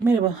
Merhaba,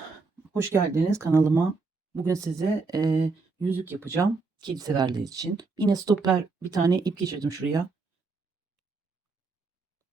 hoş geldiniz kanalıma. Bugün size e, yüzük yapacağım kiliselerle için. Yine stopper bir tane ip geçirdim şuraya.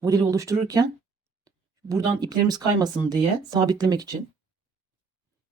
Modeli oluştururken buradan iplerimiz kaymasın diye sabitlemek için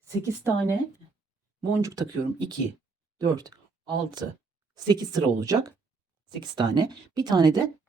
8 tane boncuk takıyorum. 2, 4, 6, 8 sıra olacak. 8 tane. Bir tane de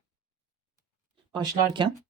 başlarken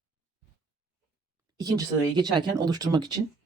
ikinci sırayı geçerken oluşturmak için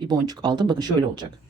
bir boncuk aldım. Bakın şöyle olacak.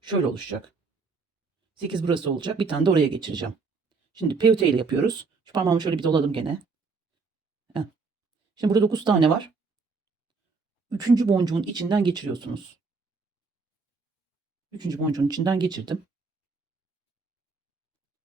Şöyle oluşacak. 8 burası olacak. Bir tane de oraya geçireceğim. Şimdi peyote ile yapıyoruz. Şu parmağımı şöyle bir doladım gene. Şimdi burada 9 tane var. Üçüncü boncuğun içinden geçiriyorsunuz. Üçüncü boncuğun içinden geçirdim.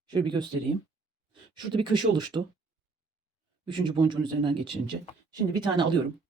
Şöyle bir göstereyim. Şurada bir köşe oluştu. Üçüncü boncuğun üzerinden geçirince. Şimdi bir tane alıyorum.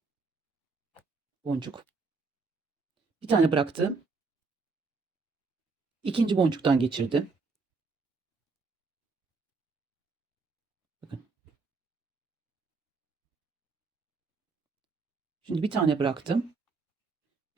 Boncuk. Bir tane bıraktım. İkinci boncuktan geçirdim. Bakın. Şimdi bir tane bıraktım.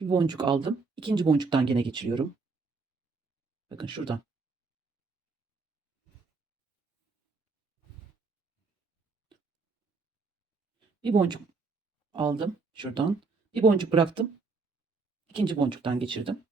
Bir boncuk aldım. İkinci boncuktan gene geçiriyorum. Bakın şuradan. Bir boncuk aldım şuradan. Bir boncuk bıraktım. İkinci boncuktan geçirdim.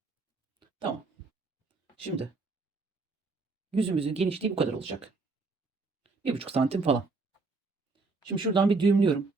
Tamam. Şimdi yüzümüzün genişliği bu kadar olacak. Bir buçuk santim falan. Şimdi şuradan bir düğümlüyorum.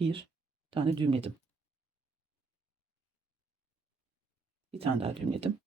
Bir tane düğümledim. Bir tane daha düğümledim.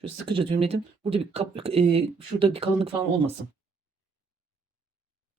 Şöyle sıkıca düğümledim. Burada bir kap, e, şurada bir kalınlık falan olmasın.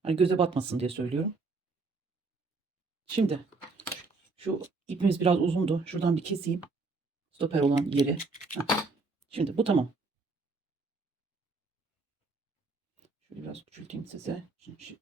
Hani göze batmasın diye söylüyorum. Şimdi şu ipimiz biraz uzundu. Şuradan bir keseyim. Stoper olan yeri. Şimdi bu tamam. Şöyle biraz küçülteyim size. Şimdi.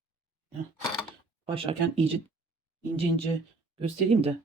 Başlarken iyice ince ince göstereyim de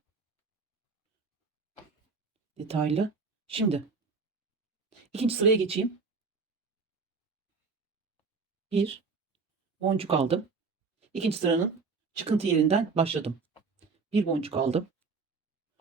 detaylı. Şimdi ikinci sıraya geçeyim. Bir boncuk aldım. İkinci sıranın çıkıntı yerinden başladım. Bir boncuk aldım.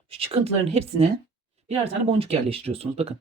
Şu çıkıntıların hepsine birer tane boncuk yerleştiriyorsunuz. Bakın.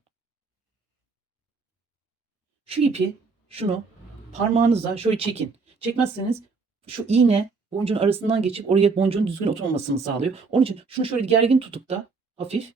Şu ipi, şunu parmağınızla şöyle çekin. Çekmezseniz şu iğne boncuğun arasından geçip oraya boncuğun düzgün oturmamasını sağlıyor. Onun için şunu şöyle gergin tutup da hafif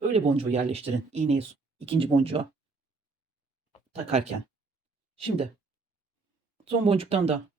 öyle boncuğu yerleştirin. İğneyi ikinci boncuğa takarken. Şimdi son boncuktan da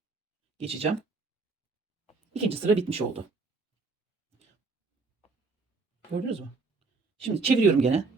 geçeceğim. İkinci sıra bitmiş oldu. Gördünüz mü? Şimdi çeviriyorum gene.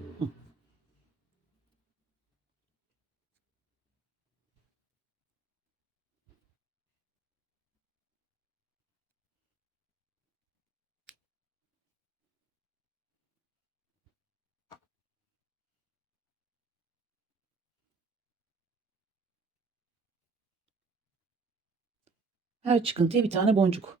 Her çıkıntıya bir tane boncuk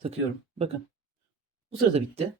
takıyorum. Bakın. Bu sırada bitti.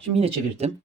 Şimdi yine çevirdim.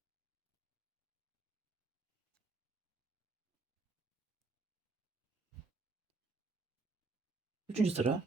Üçüncü sıra.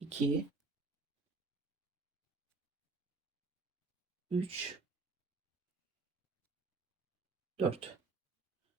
2 3 4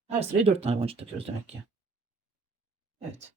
Her sıraya 4 tane boncuk takıyoruz demek ki. Evet.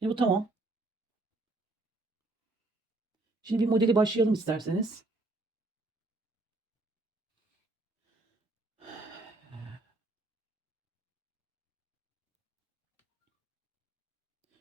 Şimdi bu tamam. Şimdi bir modeli başlayalım isterseniz.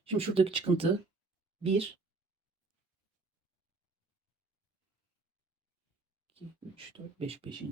Şimdi şuradaki çıkıntı 1 2 3 4 5 5.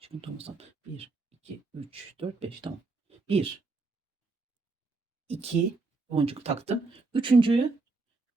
çıkıntı olmasam 1 2 3 4 5 tamam. 1 2 boncuk taktım. Üçüncüyü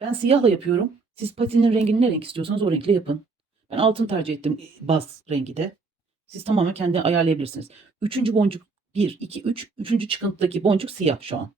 ben siyahla yapıyorum. Siz patinin rengini ne renk istiyorsanız o renkle yapın. Ben altın tercih ettim baz rengi de. Siz tamamen kendi ayarlayabilirsiniz. Üçüncü boncuk 1, 2, 3. Üçüncü çıkıntıdaki boncuk siyah şu an.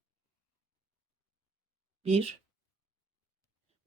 1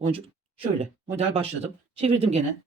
boncuk şöyle model başladım. Çevirdim gene.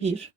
1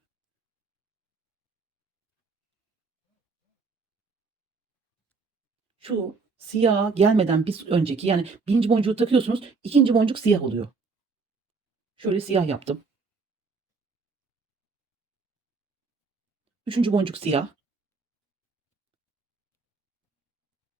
şu siyah gelmeden bir önceki yani birinci boncuğu takıyorsunuz. ikinci boncuk siyah oluyor. Şöyle siyah yaptım. Üçüncü boncuk siyah.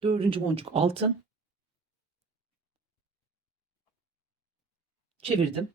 Dördüncü boncuk altın. Çevirdim.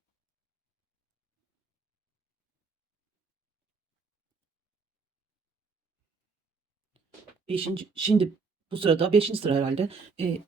Beşinci, şimdi bu sırada beşinci sıra herhalde. E,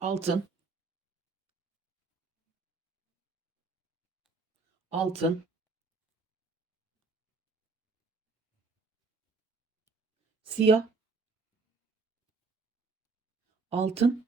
altın. Altın. Siyah. Altın.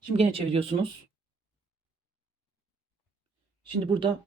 Şimdi gene çeviriyorsunuz. Şimdi burada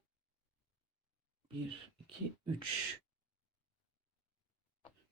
1, 2, 3.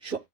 Şu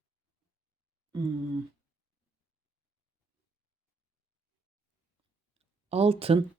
altın.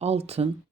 Altın.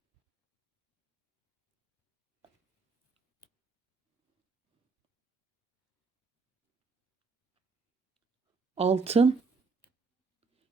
Altın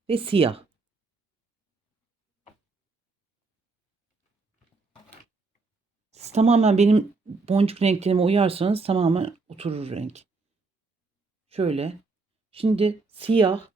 ve siyah. Tamamen benim boncuk renklerime uyarsanız tamamen oturur renk. Şöyle. Şimdi siyah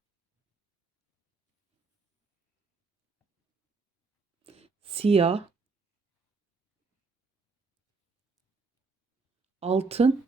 siyah altın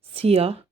siyah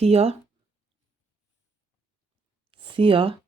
siyah. Siyah.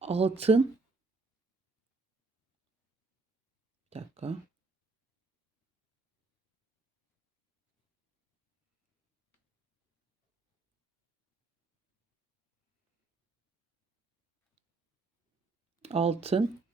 Altın. Bir dakika. Altın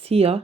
siyah.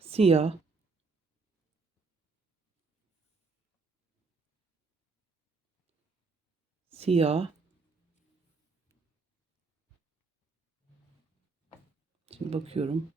Siyah. Siyah. Şimdi bakıyorum.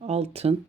Altın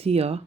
siyah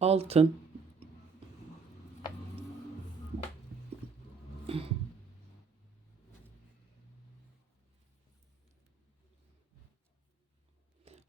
altın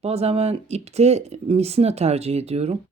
Bazen ben ipte misina tercih ediyorum.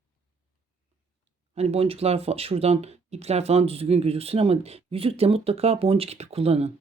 Hani boncuklar şuradan ipler falan düzgün gözüksün ama yüzükte mutlaka boncuk ipi kullanın.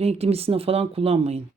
Renkli misina falan kullanmayın.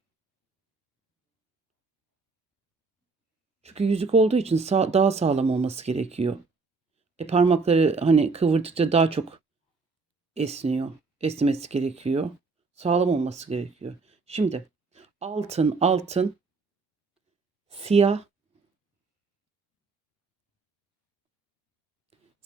Çünkü yüzük olduğu için sağ- daha sağlam olması gerekiyor. E parmakları hani kıvırdıkça daha çok esniyor. Esnemesi gerekiyor. Sağlam olması gerekiyor. Şimdi altın, altın, siyah,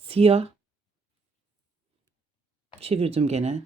siyah. Çevirdim gene.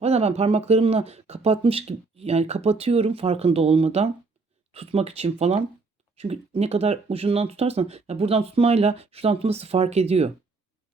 Bazen ben parmaklarımla kapatmış gibi yani kapatıyorum farkında olmadan tutmak için falan. Çünkü ne kadar ucundan tutarsan ya buradan tutmayla şuradan tutması fark ediyor.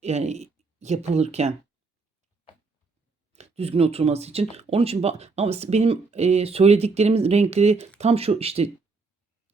Yani yapılırken düzgün oturması için. Onun için ama benim e, söylediklerimin renkleri tam şu işte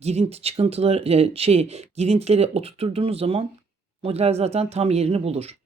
girinti çıkıntılar e, şey girintileri oturtturduğunuz zaman model zaten tam yerini bulur.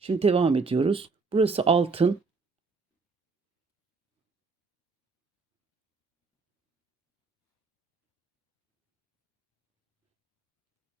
Şimdi devam ediyoruz. Burası altın.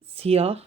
Siyah.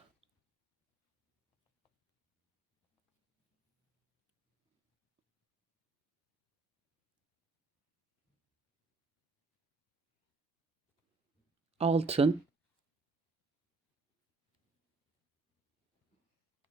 altın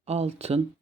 altın.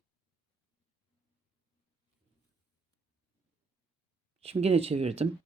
Şimdi yine çevirdim.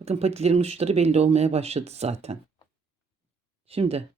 Bakın patilerin uçları belli olmaya başladı zaten. Şimdi.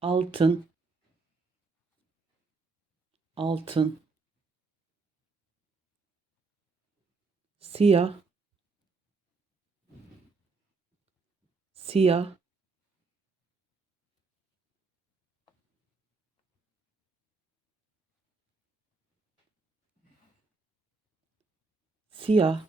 Altın. Altın. Siyah. Siyah siyah.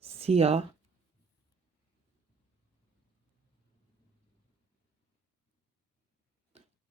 Siyah.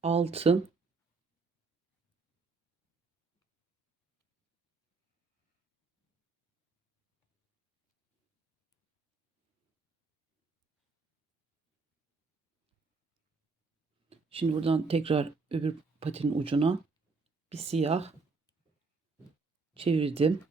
Altın. Şimdi buradan tekrar öbür patinin ucuna. Bir siyah çevirdim.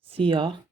Siyah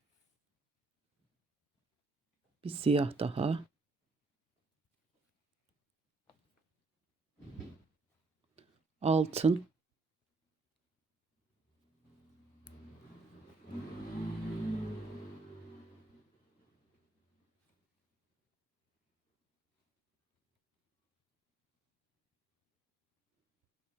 bir siyah daha. Altın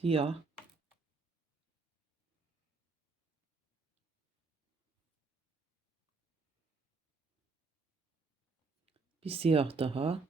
siyah bir siyah daha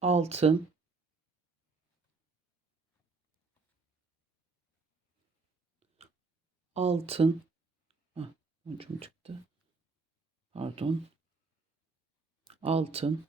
altın. Altın. Ah, çıktı. Pardon. Altın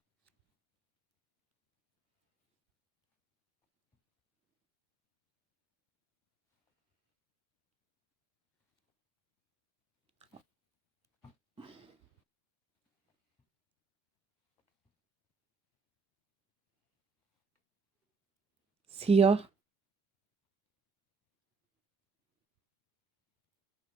siyah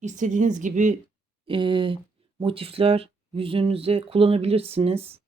İstediğiniz gibi e, motifler yüzünüze kullanabilirsiniz.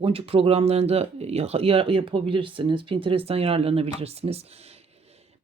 Boncuk programlarında ya- ya- yapabilirsiniz. Pinterest'ten yararlanabilirsiniz.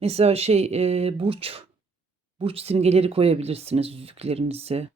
Mesela şey e, burç burç simgeleri koyabilirsiniz yüzüklerinize.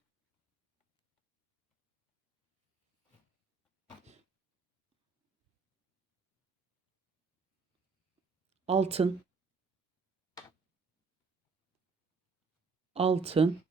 Altın. Altın.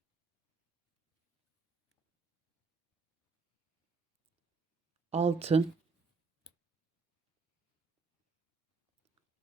Altın.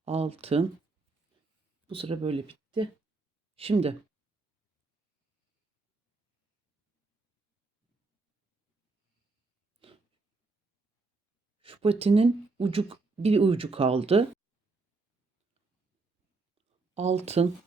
Altın. Bu sıra böyle bitti. Şimdi. Şu patinin ucu bir ucu kaldı. Altın.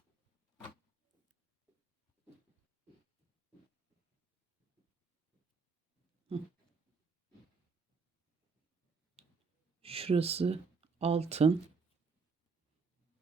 Şurası altın.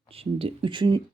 Şimdi üçün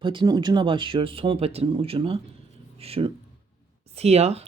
patinin ucuna başlıyoruz. Son patinin ucuna. Şu siyah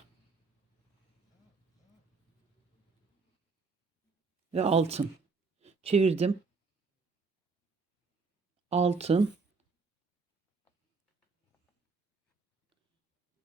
ve altın. Çevirdim altın.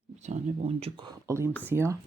Bir tane boncuk alayım siyah.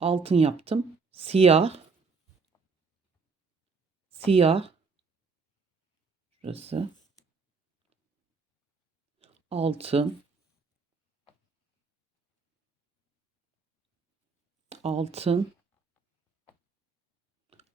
Altın yaptım. Siyah. Siyah. Şurası. 6 altın.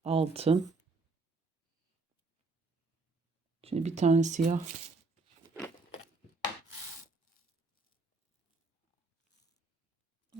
Altın. Şimdi bir tane siyah.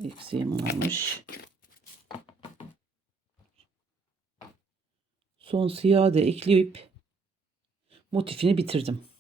Eksiğim varmış. Son siyah da ekleyip motifini bitirdim.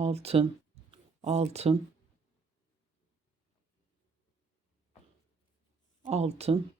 Altın, altın, altın.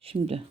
Şimdi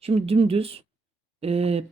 Şimdi dümdüz e,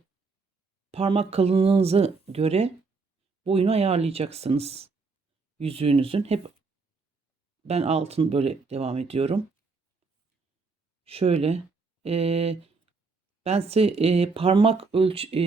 parmak kalınlığınıza göre boyunu ayarlayacaksınız. Yüzüğünüzün. Hep ben altın böyle devam ediyorum. Şöyle e, ben size e, parmak ölç e,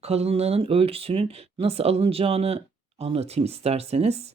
kalınlığının ölçüsünün nasıl alınacağını anlatayım isterseniz.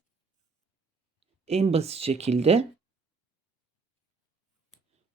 En basit şekilde.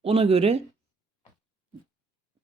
Ona göre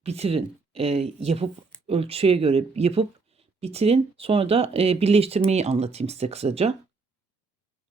bitirin. E, yapıp ölçüye göre yapıp bitirin. Sonra da e, birleştirmeyi anlatayım size kısaca.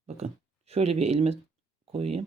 Bakın şöyle bir elime koyayım.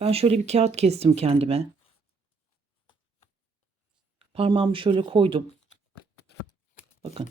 Ben şöyle bir kağıt kestim kendime. Parmağımı şöyle koydum. Bakın.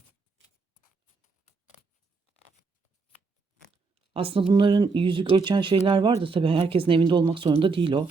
Aslında bunların yüzük ölçen şeyler var da tabii herkesin evinde olmak zorunda değil o.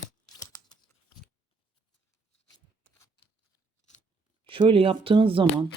Şöyle yaptığınız zaman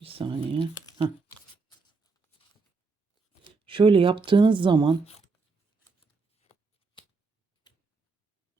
bir saniye. Heh. Şöyle yaptığınız zaman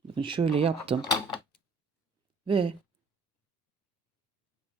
bakın şöyle yaptım ve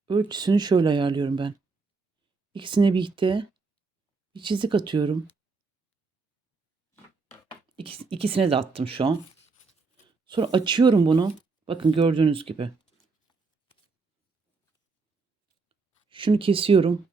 ölçüsünü şöyle ayarlıyorum ben. İkisine birlikte bir çizik atıyorum. İkis, ikisine de attım şu an. Sonra açıyorum bunu. Bakın gördüğünüz gibi. Şunu kesiyorum.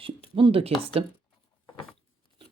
Şimdi bunu da kestim.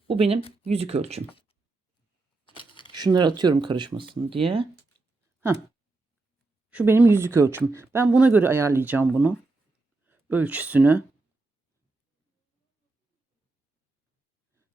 Bu benim yüzük ölçüm. Şunları atıyorum karışmasın diye. Heh. Şu benim yüzük ölçüm. Ben buna göre ayarlayacağım bunu. Ölçüsünü.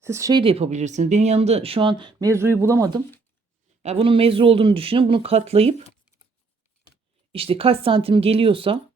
Siz şey de yapabilirsiniz. Benim yanında şu an mevzuyu bulamadım. Yani bunun mevzu olduğunu düşünün. Bunu katlayıp işte kaç santim geliyorsa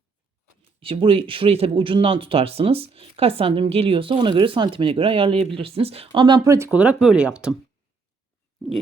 işte burayı şurayı tabii ucundan tutarsınız. Kaç santim geliyorsa ona göre santimine göre ayarlayabilirsiniz. Ama ben pratik olarak böyle yaptım.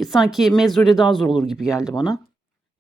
Sanki mezro ile daha zor olur gibi geldi bana.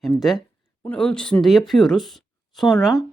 Hem de bunu ölçüsünde yapıyoruz. Sonra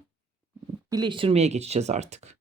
birleştirmeye geçeceğiz artık.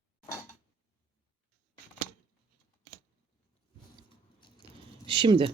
Şimdi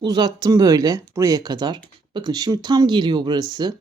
uzattım böyle buraya kadar. Bakın şimdi tam geliyor burası.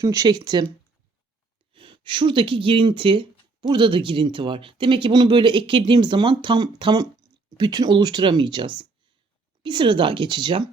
Şunu çektim. Şuradaki girinti, burada da girinti var. Demek ki bunu böyle eklediğim zaman tam tam bütün oluşturamayacağız. Bir sıra daha geçeceğim.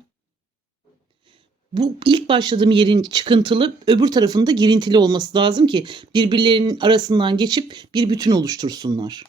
Bu ilk başladığım yerin çıkıntılı, öbür tarafında girintili olması lazım ki birbirlerinin arasından geçip bir bütün oluştursunlar.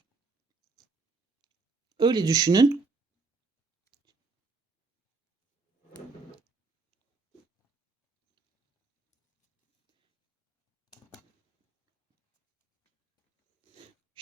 Öyle düşünün.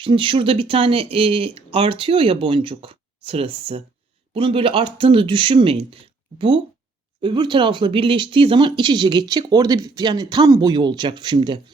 Şimdi şurada bir tane e, artıyor ya boncuk sırası. Bunun böyle arttığını düşünmeyin. Bu öbür tarafla birleştiği zaman iç içe geçecek. Orada yani tam boyu olacak şimdi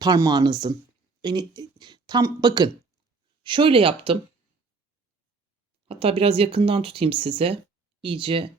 parmağınızın. Yani tam bakın. Şöyle yaptım. Hatta biraz yakından tutayım size. İyice.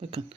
Bakın.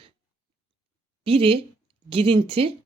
Biri girinti,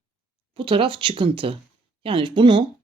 bu taraf çıkıntı. Yani bunu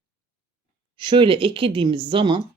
şöyle eklediğimiz zaman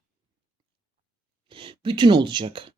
bütün olacak.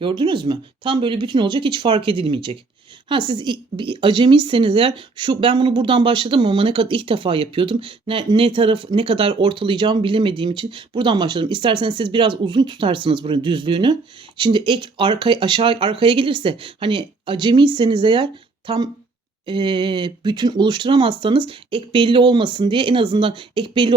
Gördünüz mü? Tam böyle bütün olacak hiç fark edilmeyecek. Ha siz acemiyseniz eğer şu ben bunu buradan başladım ama ne kadar ilk defa yapıyordum. Ne, ne taraf ne kadar ortalayacağımı bilemediğim için buradan başladım. İsterseniz siz biraz uzun tutarsınız buranın düzlüğünü. Şimdi ek arkaya aşağı arkaya gelirse hani acemiyseniz eğer tam eee, bütün oluşturamazsanız ek belli olmasın diye en azından ek belli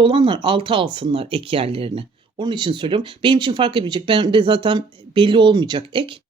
olanlar alta alsınlar ek yerlerini. Onun için söylüyorum. Benim için fark etmeyecek. Ben de zaten belli olmayacak ek.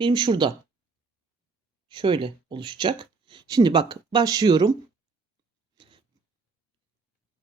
Benim şurada. Şöyle oluşacak. Şimdi bak başlıyorum.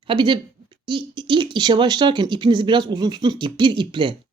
Ha bir de ilk işe başlarken ipinizi biraz uzun tutun ki bir iple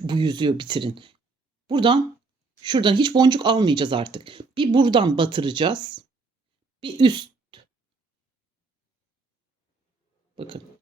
bu yüzüğü bitirin. Buradan şuradan hiç boncuk almayacağız artık. Bir buradan batıracağız. Bir üst. Bakın.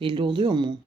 Belli oluyor mu?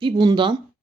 Bir bundan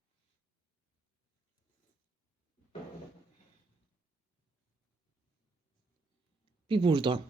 bir buradan.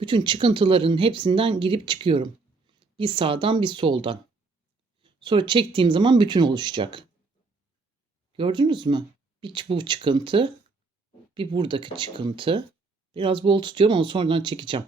Bütün çıkıntıların hepsinden girip çıkıyorum. Bir sağdan bir soldan. Sonra çektiğim zaman bütün oluşacak. Gördünüz mü? Bir bu çıkıntı, bir buradaki çıkıntı. Biraz bol tutuyorum ama sonradan çekeceğim.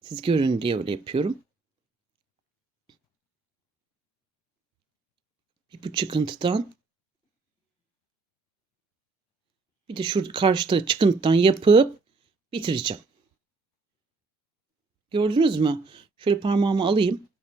Siz görün diye öyle yapıyorum. Bir bu çıkıntıdan bir de şu karşıda çıkıntıdan yapıp bitireceğim. Gördünüz mü? Şöyle parmağımı alayım.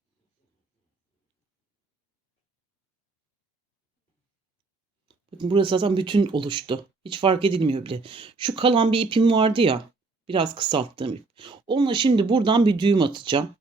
Burası zaten bütün oluştu. Hiç fark edilmiyor bile. Şu kalan bir ipim vardı ya. Biraz kısalttığım ip. Onunla şimdi buradan bir düğüm atacağım.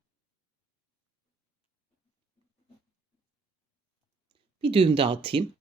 Bir düğüm daha atayım.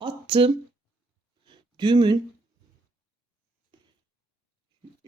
Attım. Düğümün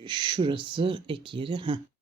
şurası ek yeri. Heh.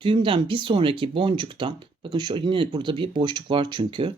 Düğümden bir sonraki boncuktan bakın şu yine burada bir boşluk var çünkü.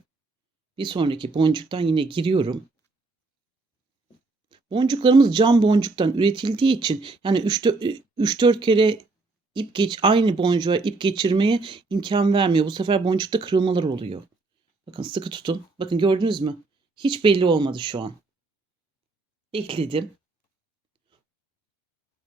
Bir sonraki boncuktan yine giriyorum. Boncuklarımız cam boncuktan üretildiği için yani 3-4 kere ip geç aynı boncuğa ip geçirmeye imkan vermiyor. Bu sefer boncukta kırılmalar oluyor. Bakın sıkı tutun. Bakın gördünüz mü? Hiç belli olmadı şu an. Ekledim.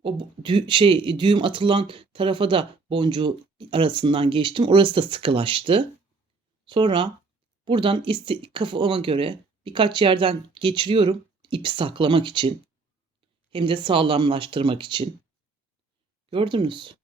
O dü- şey düğüm atılan tarafa da boncuğu arasından geçtim. Orası da sıkılaştı. Sonra buradan iste, kafama göre birkaç yerden geçiriyorum ipi saklamak için. Hem de sağlamlaştırmak için. Gördünüz.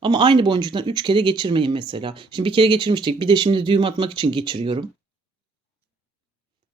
Ama aynı boncuktan 3 kere geçirmeyin mesela. Şimdi bir kere geçirmiştik. Bir de şimdi düğüm atmak için geçiriyorum.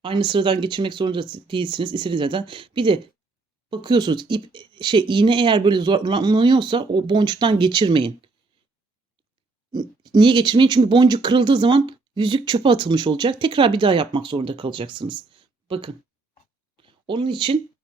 Aynı sıradan geçirmek zorunda değilsiniz. İstediğiniz yerden. Bir de bakıyorsunuz ip şey iğne eğer böyle zorlanıyorsa o boncuktan geçirmeyin. Niye geçirmeyin? Çünkü boncuk kırıldığı zaman yüzük çöpe atılmış olacak. Tekrar bir daha yapmak zorunda kalacaksınız. Bakın. Onun için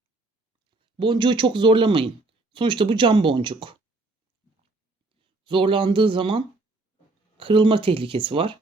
boncuğu çok zorlamayın. Sonuçta bu cam boncuk. Zorlandığı zaman kırılma tehlikesi var.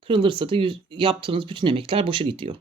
Kırılırsa da yaptığınız bütün emekler boşa gidiyor.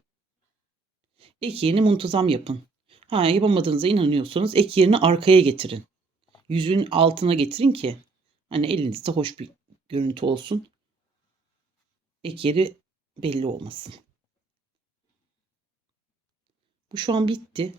Ek yerini muntazam yapın. Ha yapamadığınıza inanıyorsanız ek yerini arkaya getirin. Yüzün altına getirin ki hani elinizde hoş bir görüntü olsun. Ek yeri belli olmasın. Bu şu an bitti.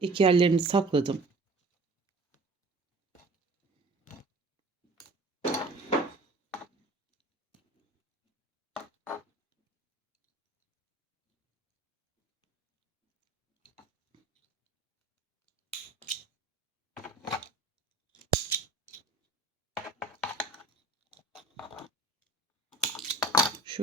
Ek yerlerini sakladım.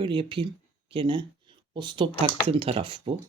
Şöyle yapayım gene. O stop taktığım taraf bu.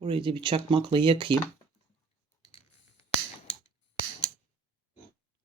Burayı da bir çakmakla yakayım.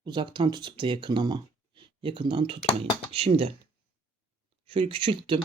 Uzaktan tutup da yakın ama. Yakından tutmayın. Şimdi şöyle küçülttüm.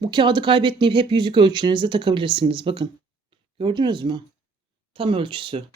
Bu kağıdı kaybetmeyip hep yüzük ölçünüze takabilirsiniz. Bakın. Gördünüz mü? Tam ölçüsü.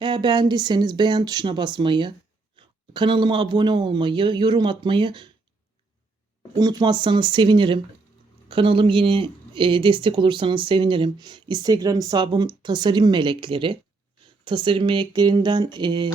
Eğer beğendiyseniz beğen tuşuna basmayı, kanalıma abone olmayı, yorum atmayı unutmazsanız sevinirim. Kanalım yeni e, destek olursanız sevinirim. Instagram hesabım Tasarım Melekleri. Tasarım Meleklerinden e,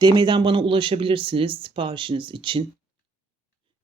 DM'den bana ulaşabilirsiniz siparişiniz için.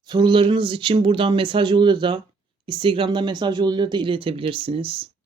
Sorularınız için buradan mesaj yoluyla da Instagram'dan mesaj yoluyla da iletebilirsiniz.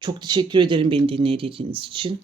Çok teşekkür ederim beni dinlediğiniz için.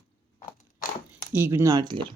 İyi günler dilerim.